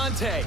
Dante.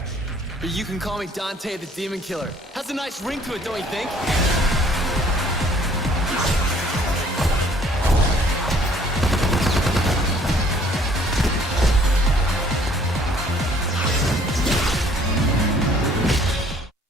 But you can call me Dante the Demon Killer. Has a nice ring to it, don't you think?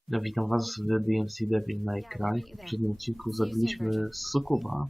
Ja witam was w DMC Devil May Cry. W poprzednim odcinku zabiliśmy Sukuba.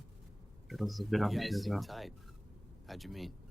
Teraz zabieramy się za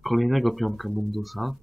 kolejnego pionka Mundusa.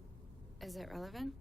Is it relevant?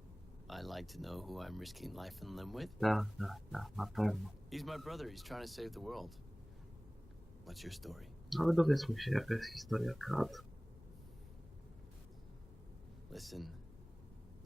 I like to know who I'm risking life and limb with. Tak, tak, tak, na pewno. He's my brother. He's trying to save the world. What's your story? No dowiedzmy się, jaka jest historia Kat. Listen,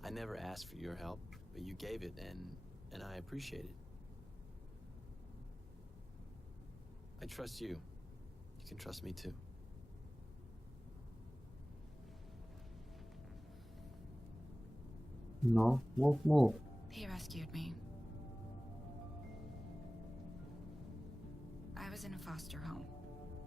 I never asked for your help, but you gave it, and and I appreciate it. I trust you. You can trust me too. No, mów, mów. He rescued me. I was in a foster home.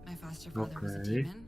My foster father was a Okay. demon.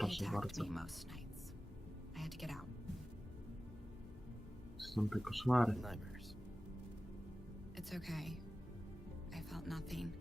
He attacked bardzo. me most nights. I had to get out. Są te koszmary. Nightmares. It's okay. I felt nothing.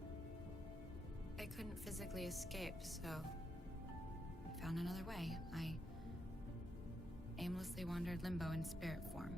I couldn't physically escape, so I found another way. I aimlessly wandered limbo in spirit form.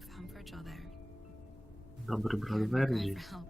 I found Virgil there. Dobry brat help.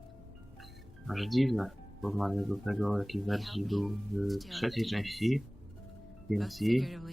Aż dziwne w porównaniu do tego, jaki Verzi był w trzeciej części DMC,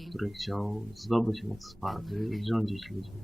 który chciał zdobyć moc Sparty i rządzić ludźmi.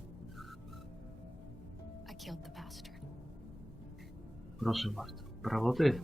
Proszę bardzo. Prawo ty.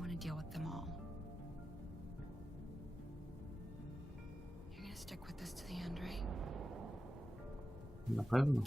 Na pewno.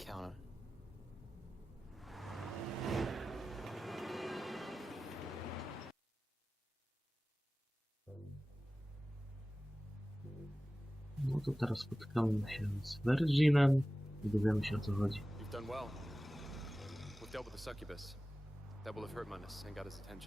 No to teraz spotykamy się z Verginem i dowiemy się o co chodzi.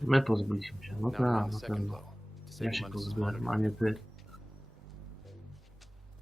My pozbyliśmy się, no tak, na pewno. Ja się pozbyłem, a nie ty.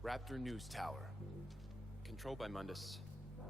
Raptor News Tower. Controlled by Mundus,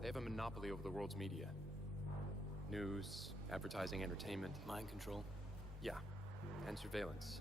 they have a monopoly over the world's media. News, advertising, entertainment. Mind control. Yeah, and surveillance.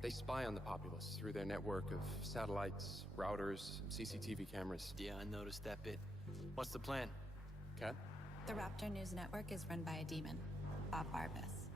They spy on the populace through their network of satellites, routers, and CCTV cameras. Yeah, I noticed that bit. What's the plan? Cat? The Raptor News Network is run by a demon, Bob Barbas.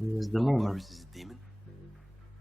On jest Bob demonem. Barbas is a demon?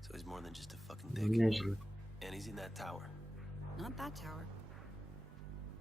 So he's more than just a fucking dick. nieźle. And he's in that tower. Not that tower.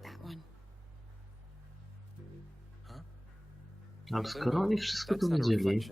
That one. Ale skoro oni wszystko to a wiedzieli,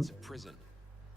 It's a prison.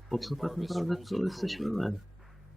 po co tak naprawdę tu jesteśmy my?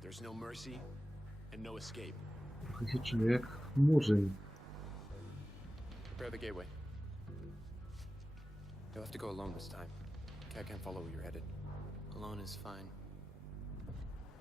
There's no mercy and no escape. Trochę się czuję jak murzyn. You'll have to go alone this time. Cat can't follow where you're headed. Alone is fine.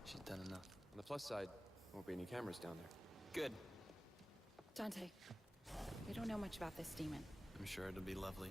She's done enough. The plus side, won't be any cameras down there. Good. Dante, we don't know much about this demon. I'm sure it'll be lovely.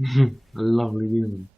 Lovely demon.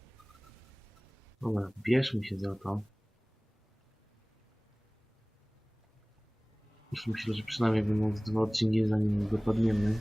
Dobra, bierzmy się za to. Już myślę, że przynajmniej będą z dwa odcinki zanim dopadniemy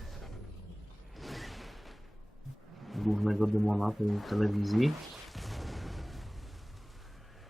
głównego demona tej telewizji.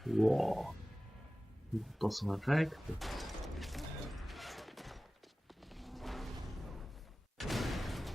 Wow. To są efekty.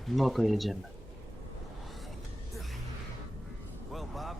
No to jedziemy. Well, Bob,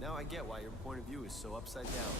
now I get why your point of view is so upside down.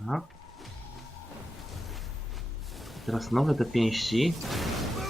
Dobra. Teraz nowe te pięści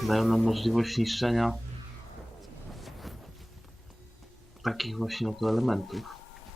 dają nam możliwość niszczenia takich właśnie oto elementów.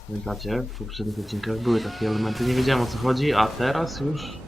Pamiętacie? W poprzednich odcinkach były takie elementy, nie wiedziałem o co chodzi, a teraz już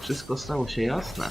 wszystko stało się jasne.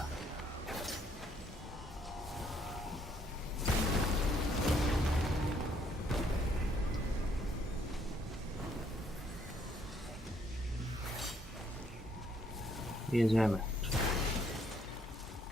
Jedziemy.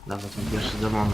Nawet ten pierwszy demony.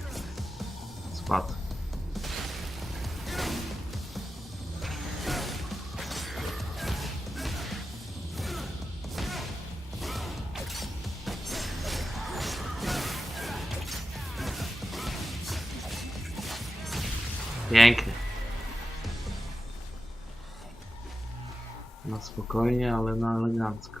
Spokojnie, ale na elegancko.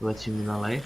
Lecimy dalej.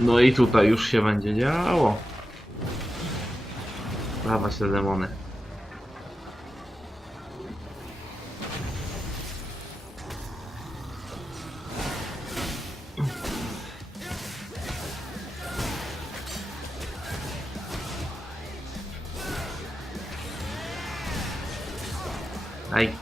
No i tutaj już się będzie działo. Dawać te demony.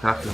Trafił.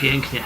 Pięknie.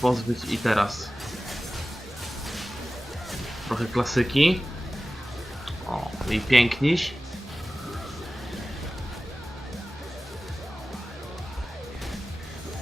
Pozbyć i teraz. Trochę klasyki. O, i piękniś.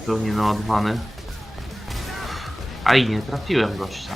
Zupełnie naładowany. Aj, nie trafiłem gościa.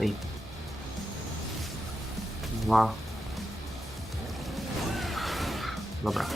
Ej. Dwa. Dobra.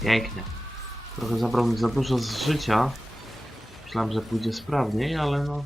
Pięknie. Trochę zabrał mi za dużo z życia. Myślałem, że pójdzie sprawniej, ale no...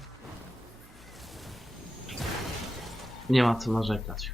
Nie ma co narzekać.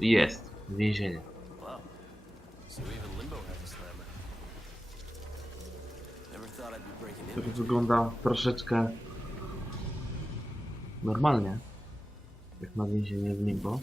Jest. Więzienie. Wow. So even Limbo has a slammer. Never thought I'd be breaking To in. wygląda troszeczkę... Normalnie. Jak na więzienie w Limbo.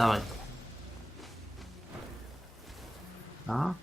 Dawaj. A?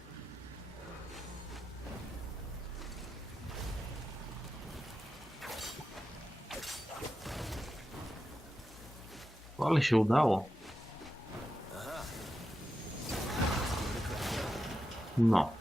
Ale się udało. No.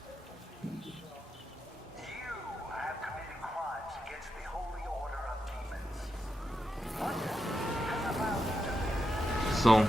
Są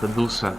te dusze.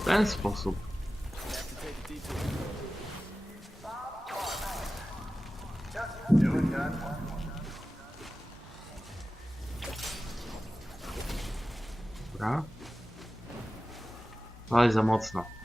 W ten sposób. Dobra. Ale za mocno.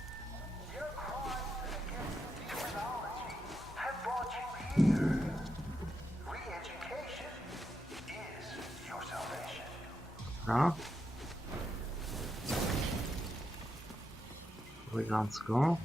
Elegancko.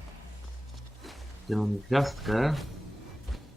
Gdzie mamy gwiazdkę?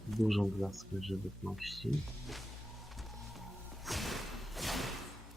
Dużą gwiazdkę żywotności.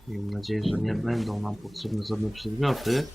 Miejmy nadzieję, że nie będą nam potrzebne żadne przedmioty.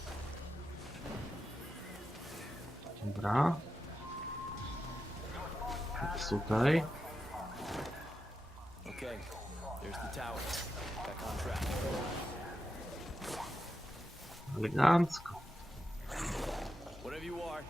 Dobra. Teraz tutaj. Elegancko.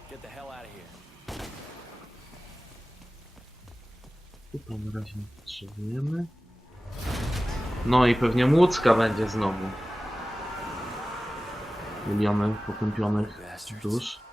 Get the hell out of here. Tutaj na razie nie potrzebujemy. No i pewnie młódzka będzie znowu. Miliony potępionych dusz.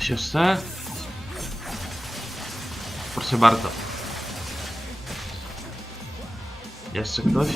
jeszcze. Proszę bardzo. Jeszcze ktoś?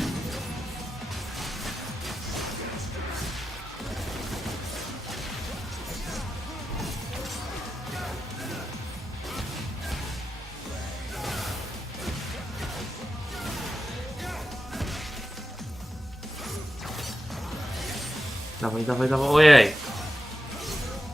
Dawaj. Ojej!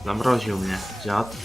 Zamroził mnie, dziad.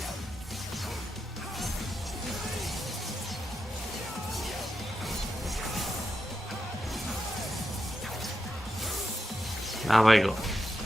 Dawaj go.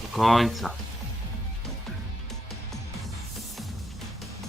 Do końca.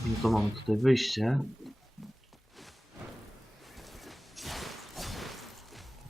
No to mamy tutaj wyjście.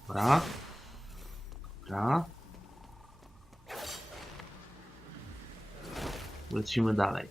Dobra. Dobra. Lecimy dalej.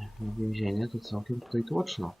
Jak na więzienie, to całkiem tutaj tłoczno.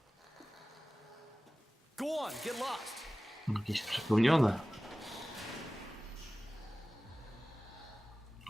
Jakieś przepełnione.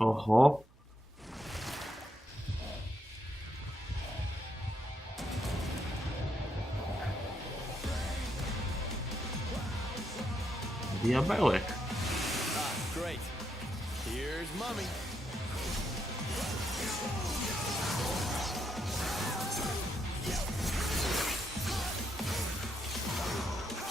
Oho. Diabełek. Here's Mummy.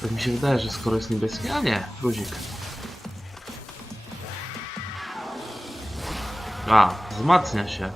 Tak mi się wydaje, że skoro jest niebieski, a nie. A, wzmacnia się.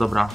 Dobra.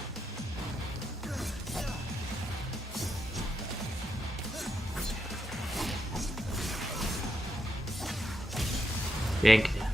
Pięknie.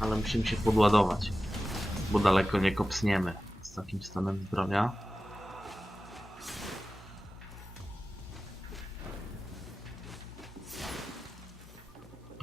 Ale musimy się podładować. Bo daleko nie kopsniemy z takim stanem zdrowia.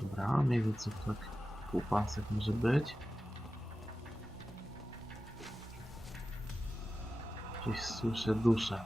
Dobra, mniej więcej tak półpasek może być. Gdzieś słyszę duszę.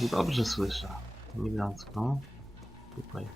Dobrze słyszę. Elegancko. Tutaj.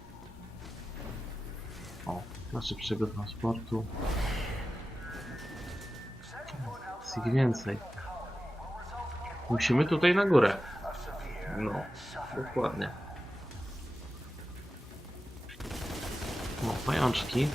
O, dla szybszego transportu. Jest ich więcej. Musimy tutaj na górę. No, dokładnie. O, pajączki.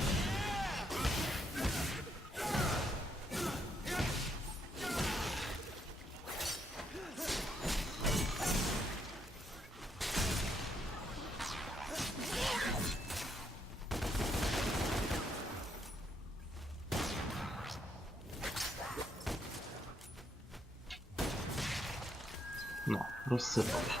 No, rozsypał się.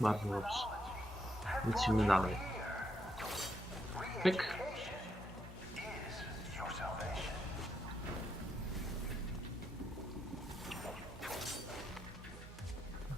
Bardzo dobrze. Lecimy dalej. Pyk.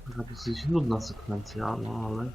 Taka dosyć nudna sekwencja, no ale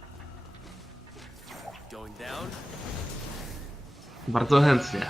bardzo chętnie.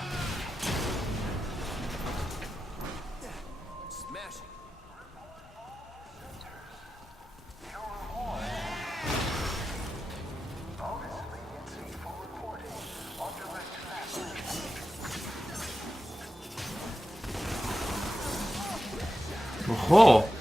Oho!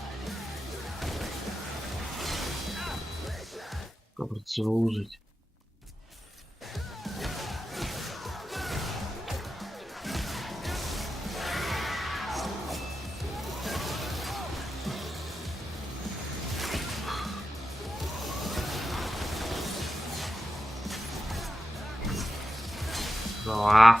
Oa,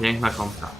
piękna kąpka.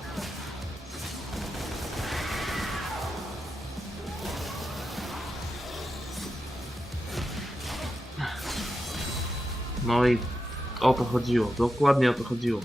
No i o to chodziło, dokładnie o to chodziło.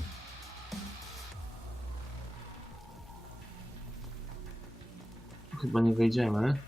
Chyba nie wejdziemy.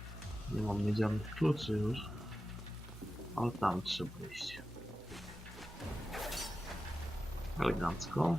Nie mam miedzianych kluczy już. Ale tam trzeba iść. Elegancko.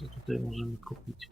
Co tutaj możemy kupić?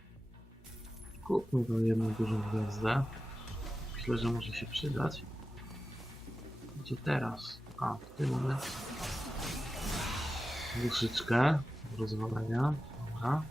Kupmy tą jedną dużą gwiazdę. Myślę, że może się przydać. Gdzie teraz? A, tutaj mamy duszyczkę rozwalenia. Dobra.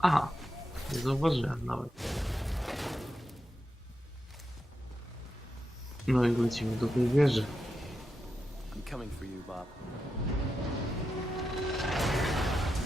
Aha, nie zauważyłem nawet. No i lecimy do tej wieży. I'm coming for you, Bob.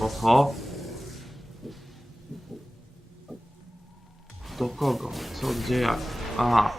Oho. Do kogo? Co, gdzie, jak? Aha.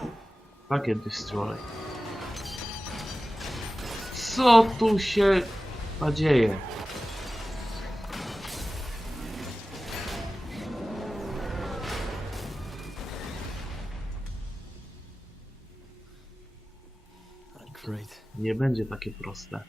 Takie destroy. Co tu się dzieje? Great. Nie będzie takie proste.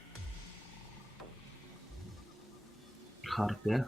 Harpie.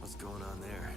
What's going on there?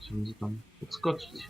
Czy będzie tam podskoczyć?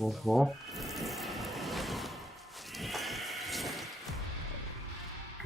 Oho.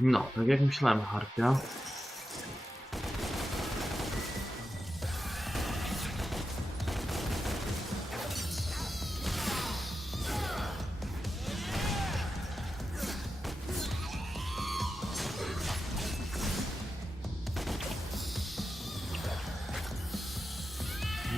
No, tak jak myślałem, harpia.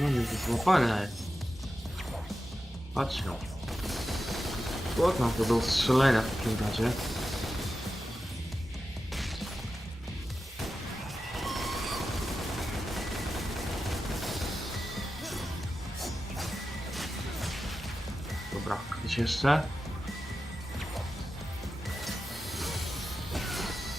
No nie jest. Patrz ją. Chłop nam to do strzelenia w takim razie. Jeszcze?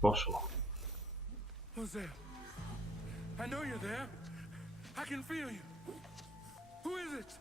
Poszło. I know you're there. I can feel you. Who is it?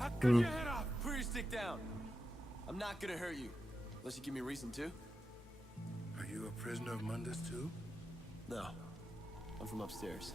I'll cut your head off. Put your stick down. I'm not gonna hurt you. Unless you give me a reason to. Are you a prisoner of Mundus too? No. I'm from upstairs.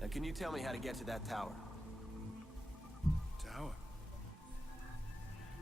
Now, can you tell me how to get to that tower? Tower.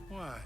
Why?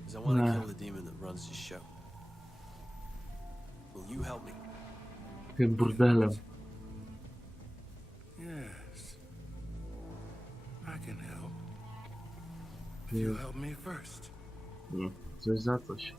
Because I want to Nah. kill the demon that runs this show. Will you help me? Tym burdelem. Yes. I can help. If you help me first. Nie, coś za coś.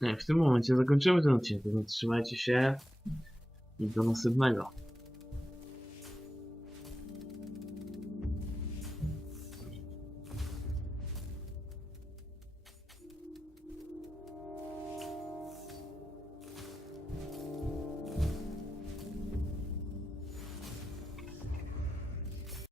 Nie, w tym momencie zakończymy ten odcinek, więc trzymajcie się i do następnego.